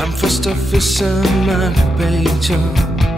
I'm first officer, my pager.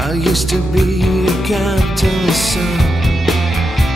I used to be a captain's son.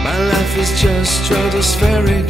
My life is just stratospheric.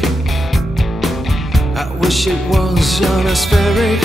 I wish it was ionospheric.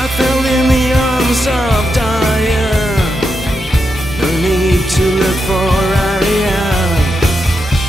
I fell in the arms of Diane. No need to look for Ariane.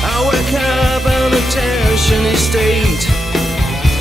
I wake up on a tension state.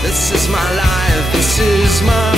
This is my life, this is my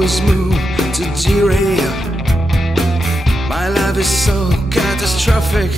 always move to derail. My life is so catastrophic.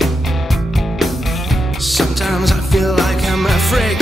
Sometimes I feel like I'm a freak.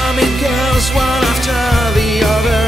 I meet girls one after the other.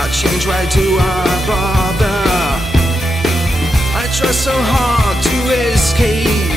I change right to I bother. I try so hard to escape.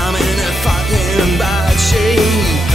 I'm in a fucking bad shape.